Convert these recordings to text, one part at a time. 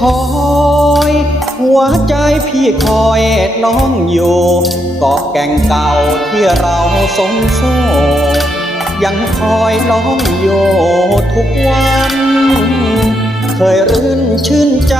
คอย หัวใจพี่คอยน้องอยู่เกาะแก่งเก่าที่เราสมโซยังคอยน้องอยู่ทุกวัน เคยรื่นชื่นใจ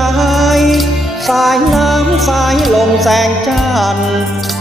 สายน้ำสายลมแสงจันทร์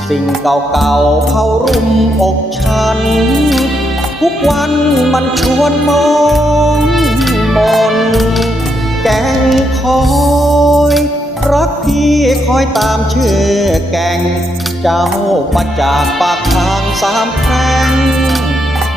สิ่งเก่าๆเข้ารุมอกฉัน ทุกวันมันชวนมองมน แกงคอยรักพี่คอยตามชื่อแกง เจ้ามาจากปากทางสามแพร่ง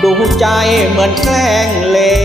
ดูใจเหมือนแกล้งเล่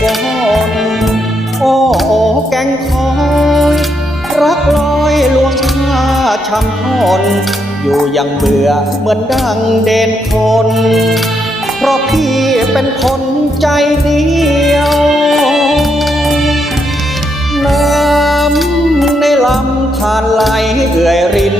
กลโอ้โอ้แกงคอยรักลอยลวงข้าช้ำทนอยู่ยังเบื่อเหมือนดังเด่นคน เพราะพี่เป็นคนใจเดียวารไหลเอื่อยริน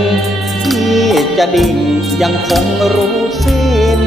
ที่จะดิ่งยังคงรู้สิ้น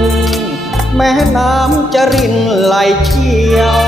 แม้น้ำจะรินไหลเชี่ยว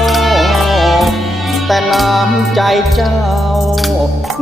แต่น้ำใจเจ้า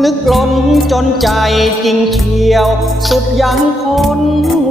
ลึกล้นจนใจจริงเชียว สุดยังคน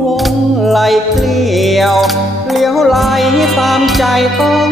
วนไหลเกลียวเลี้ยวไหลตามใจต้อง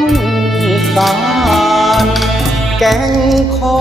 การ แกงคอ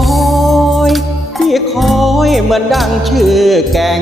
คอยเหมือนดังชื่อแกง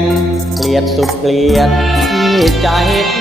เกลียดสุดเกลียดที่ใจ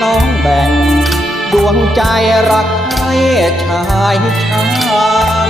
น้องแบ่ง ดวงใจรักให้ชายชาน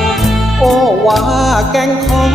โอ้ว่าแกงคอ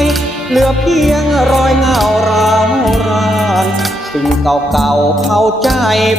ยเหลือเพียงรอยเงาราวรานสิ่งเก่าๆเผาใจ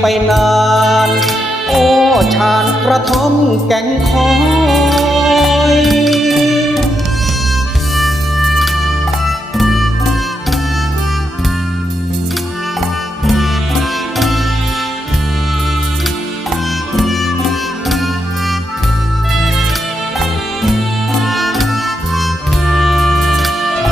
ไปนาน โอ้ชานกระท่อมแกงคอย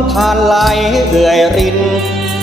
ำธารไหลเอื่อยริน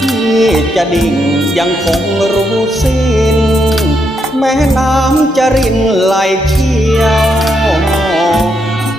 ที่จะดิ่งยังคงรู้สิ้น แม้น้ำจะรินไหลเชี่ยว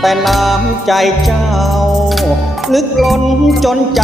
แต่น้ำใจเจ้า ลึกล้นจนใจ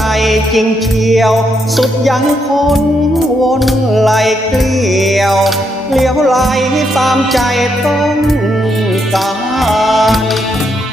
จริงเชียว สุดยังคนวนไหลเกลียว เลี้ยวไหลตามใจต้องการ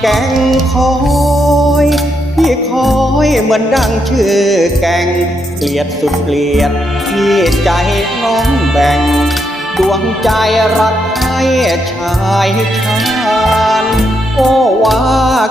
แกงคอ คอยเหมือนดังชื่อแกงเกลียดสุดเกลียดที่ใจน้องแบ่ง ดวงใจรักให้ชายชาญโอ้ว่า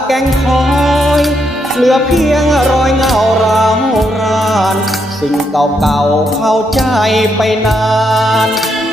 แกงคอย เหลือเพียงรอยเงาราวราน สิ่งเก่าๆเข้าใจไปนาน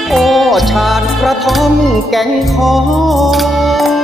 โอ้ชาญกระท่อมแกงคอย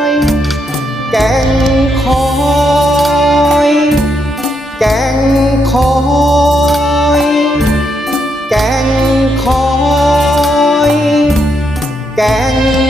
càng